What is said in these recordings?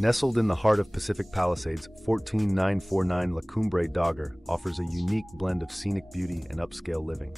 Nestled in the heart of Pacific Palisades, 14949 La Cumbre Dogger offers a unique blend of scenic beauty and upscale living.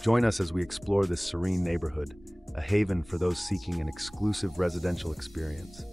Join us as we explore this serene neighborhood, a haven for those seeking an exclusive residential experience.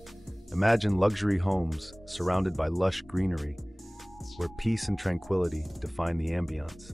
Imagine luxury homes surrounded by lush greenery, where peace and tranquility define the ambiance.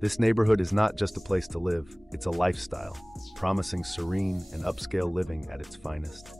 This neighborhood is not just a place to live, it's a lifestyle, promising serene and upscale living at its finest.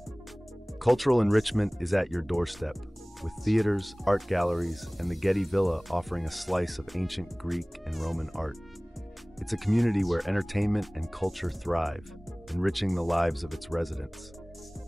Cultural enrichment is at your doorstep, with theaters, art galleries, and the Getty Villa offering a slice of ancient Greek and Roman art. It's a community where entertainment and culture thrive, enriching the lives of its residents.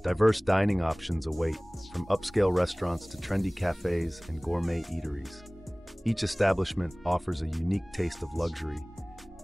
Diverse dining options await, from upscale restaurants to trendy cafes and gourmet eateries. Each establishment offers a unique taste of luxury,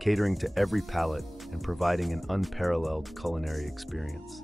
catering to every palate and providing an unparalleled culinary experience.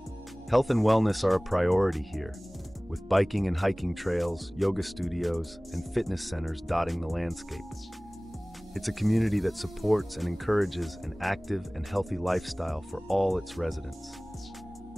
Health and wellness are a priority here, with biking and hiking trails, yoga studios, and fitness centers dotting the landscape. It's a community that supports and encourages an active and healthy lifestyle for all its residents.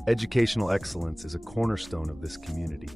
Educational excellence is a cornerstone of this community,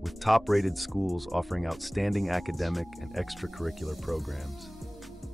with top-rated schools offering outstanding academic and extracurricular programs.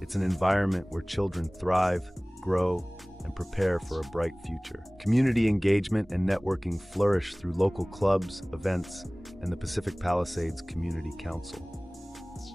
It's an environment where children thrive, grow, and prepare for a bright future. Community engagement and networking flourish through local clubs, events, and the Pacific Palisades Community Council.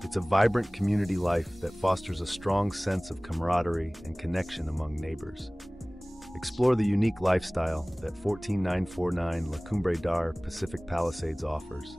It's a vibrant community life that fosters a strong sense of camaraderie and connection among neighbors. Explore the unique lifestyle that 14949 La Cumbre Dar Pacific Palisades offers.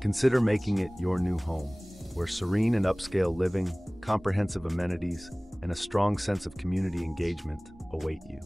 Consider making it your new home, where serene and upscale living, comprehensive amenities, and a strong sense of community engagement await you.